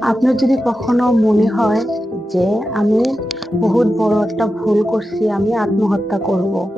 আপনার যদি কখনো মনে হয় যে আমি বহুত বড় একটা ভুল করছি, আমি আত্মহত্যা করব।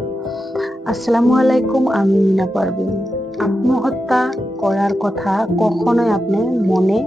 আসসালামু আলাইকুম, আমি মিনা পারভিন। আত্মহত্যা করার কথা কখনোই আপনি মনে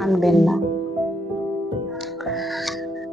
আনবেন না।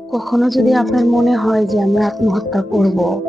কখনো যদি আপনার মনে হয় যে আমি আত্মহত্যা করব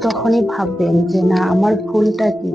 তখনই ভাববেন যে, না, আমার ভুলটা কি?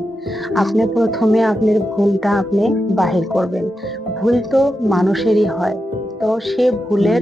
আপনি প্রথমে আপনার ভুলটা আপনি বাহির করবেন। ভুল তো মানুষেরই হয়, তো সে ভুলের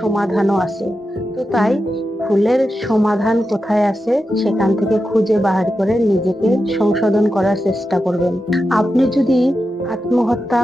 সমাধানও আছে। তো তাই ভুলের সমাধান কোথায় আছে, সেখান থেকে খুঁজে বাহির করে নিজেকে সংশোধন করার চেষ্টা করবেন। আপনি যদি আত্মহত্যা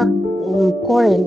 করেন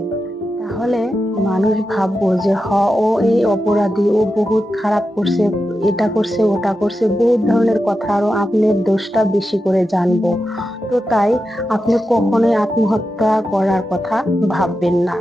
তাহলে মানুষ ভাববো যে, হ, ও এই অপরাধী, ও বহুত খারাপ করছে, এটা করছে, ওটা করছে, বহুত ধরনের কথা, আরও আপনার দোষটা বেশি করে জানব। তো তাই আপনি কখনোই আত্মহত্যা করার কথা ভাববেন না।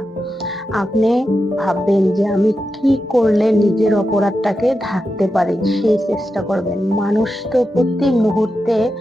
আপনি ভাববেন যে, আমি কি করলে নিজের অপরাধটাকে ঢাকতে পারি? সেই চেষ্টা করবেন। মানুষ তো প্রতি মুহূর্তে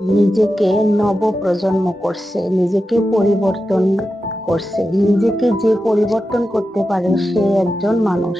নিজেকে নব প্রজন্ম করছে, নিজেকে পরিবর্তন করছে। নিজেকে যে পরিবর্তন করতে পারে সে একজন মানুষ।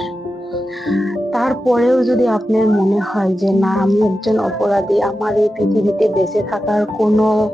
তারপরেও যদি আপনার মনে হয় যে, না, আমি একজন অপরাধী, আমার এই পৃথিবীতে বেঁচে থাকার কোনো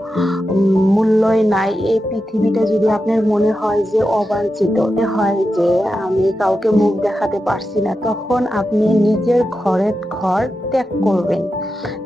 মূল্যই নাই। এই পৃথিবীটা যদি আপনার মনে হয় যে, অবাঞ্ছিত হয় যে, আমি কাউকে মুখ দেখাতে পারছি না, তখন আপনি নিজের ঘরের ঘর ত্যাগ করবেন।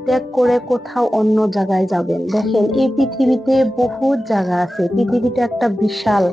ত্যাগ করে কোথাও অন্য জায়গায় যাবেন। দেখেন, এই পৃথিবীতে বহু জায়গা আছে। পৃথিবীটা একটা বিশাল।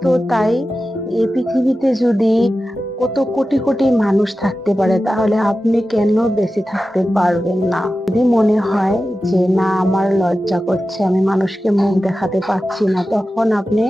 তো তাই এই পৃথিবীতে যদি কত কোটি কোটি মানুষ থাকতে পারে, তাহলে আপনি কেন বেঁচে থাকতে পারবেন না? যদি মনে হয় যে, না, আমার লজ্জা করছে, আমি মানুষকে মুখ দেখাতে পারছি না, তখন আপনি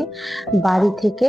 বাড়ি থেকে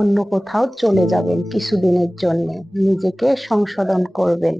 অন্য কোথাও চলে যাবেন কিছুদিনের জন্য, নিজেকে সংশোধন করবেন।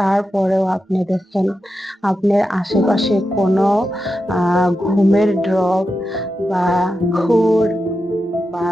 তারপরেও আপনি দেখেন, আপনার আশেপাশে কোনো ঘুমের ড্রপ বা খুর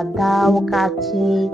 দাও কাঁচি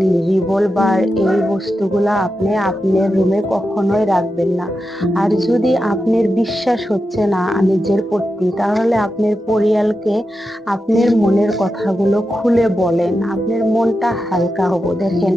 রিভলভার এই বস্তুগুলা আপনি আপনার রুমে কখনোই রাখবেন না। আর যদি আপনার বিশ্বাস হচ্ছে না নিজের প্রতি, তাহলে আপনার পরিয়ালকে আপনার মনের কথাগুলো খুলে বলেন। আপনার মনটা হালকা হব। দেখেন,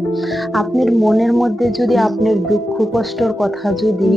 আপনার মনের মধ্যে যদি আপনার দুঃখ কষ্টর কথা যদি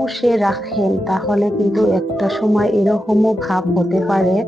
পুষে রাখেন, তাহলে কিন্তু একটা সময় এরকমও ভাব হতে পারে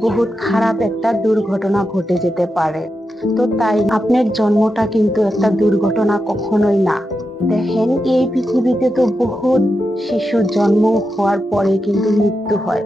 বহুত খারাপ একটা দুর্ঘটনা ঘটে যেতে পারে। তো তাই আপনার জন্মটা কিন্তু একটা দুর্ঘটনা কখনোই না। দেখেন, এই পৃথিবীতে তো বহুত শিশুর জন্ম হওয়ার পরে কিন্তু মৃত্যু হয়।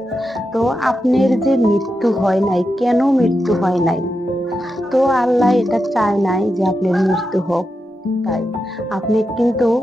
তো আপনার যে মৃত্যু হয় নাই, কেন মৃত্যু হয় নাই? তো আল্লাহ এটা চায় নাই যে আপনার মৃত্যু হোক। তাই আপনি কিন্তু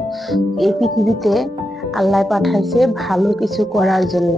এই পৃথিবীতে আল্লাহ পাঠাইছে ভালো কিছু করার জন্য।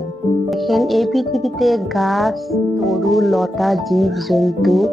দেখেন, এই পৃথিবীতে গাছ তরু লতা, জীব, জন্তু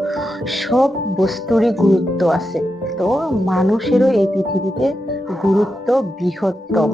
সব বস্তুরই গুরুত্ব আছে। তো মানুষেরও এই পৃথিবীতে গুরুত্ব বৃহত্তম।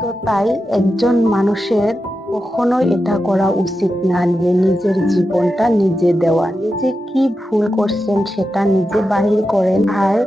তো তাই একজন মানুষের কখনোই এটা করা উচিত না যে নিজের জীবনটা নিজে দেওয়া। নিজে কি ভুল করছেন সেটা নিজে বাহির করেন। আর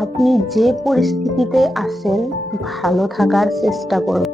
আপনি যে পরিস্থিতিতে আছেন, ভালো থাকার চেষ্টা করুন।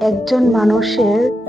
একজন মানুষের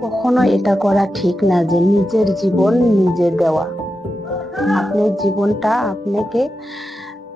কখনো এটা করা ঠিক না যে নিজের জীবন নিজে দেওয়া। আপনার জীবনটা আপনাকে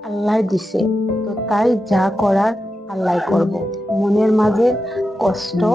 আল্লাহ দিছে, তো তাই যা করার আল্লাহ করব। মনের মাঝে কষ্ট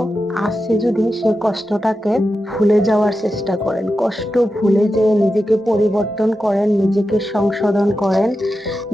আছে যদি সেই কষ্টটাকে ভুলে যাওয়ার চেষ্টা করেন। কষ্ট ভুলে যেয়ে নিজেকে পরিবর্তন করেন, নিজেকে সংশোধন করেন,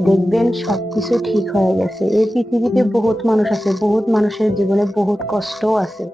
দেখবেন সব কিছু ঠিক হয়ে গেছে। এই পৃথিবীতে বহুত মানুষ আছে, বহুত মানুষের জীবনে বহুত কষ্টও আছে।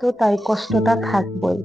তো তাই কষ্টটা থাকবই।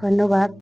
ধন্যবাদ।